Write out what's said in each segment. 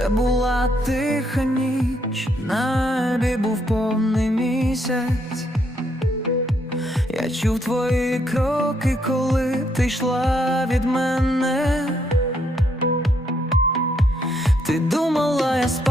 Це була тиха ніч, на небі був повний місяць. Я чув твої кроки, коли ти йшла від мене. Ти думала, я спав,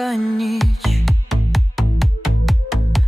була ніч.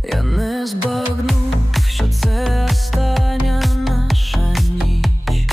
Я не збагнув, що це остання наша ніч.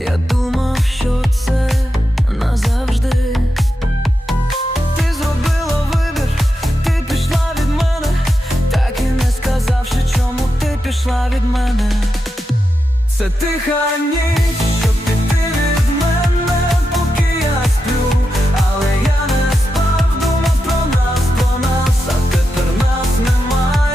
Я думав, що це назавжди. Ти зробила вибір, ти пішла від мене, так і не сказавши, чому ти пішла від мене. Це тиха ніч,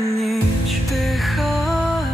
ніч. Тиха,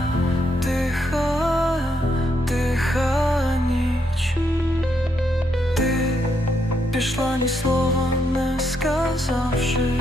тиха, тиха ніч. Ти пішла ні слова не сказавши.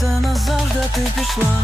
Це назавжди, ти пішла.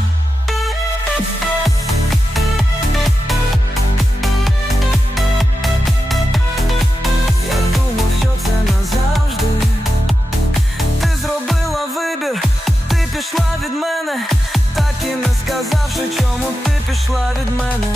Пішла від мене.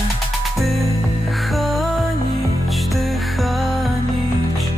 Тиха ніч, тиха ніч.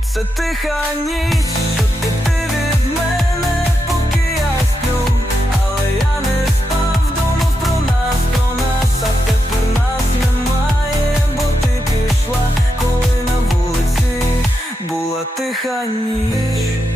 Це тиха ніч, щоб піти від мене, поки я сплю, але я не спав, думав про нас, про нас, а тепер нас немає, бо ти пішла, коли на вулиці була тиха ніч.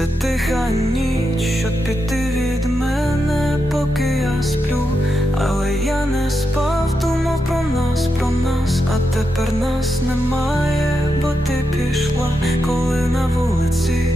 Це тиха ніч, щоб піти від мене, поки я сплю, але я не спав, думав про нас, про нас, а тепер нас немає, бо ти пішла, коли на вулиці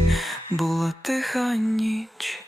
була тиха ніч.